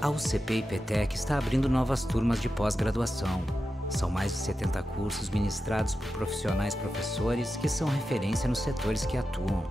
A UCP IPTEC está abrindo novas turmas de pós-graduação. São mais de 70 cursos ministrados por profissionais professores que são referência nos setores que atuam.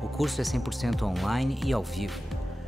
O curso é 100% online e ao vivo.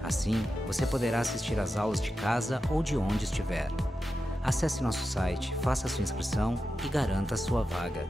Assim, você poderá assistir às aulas de casa ou de onde estiver. Acesse nosso site, faça sua inscrição e garanta sua vaga.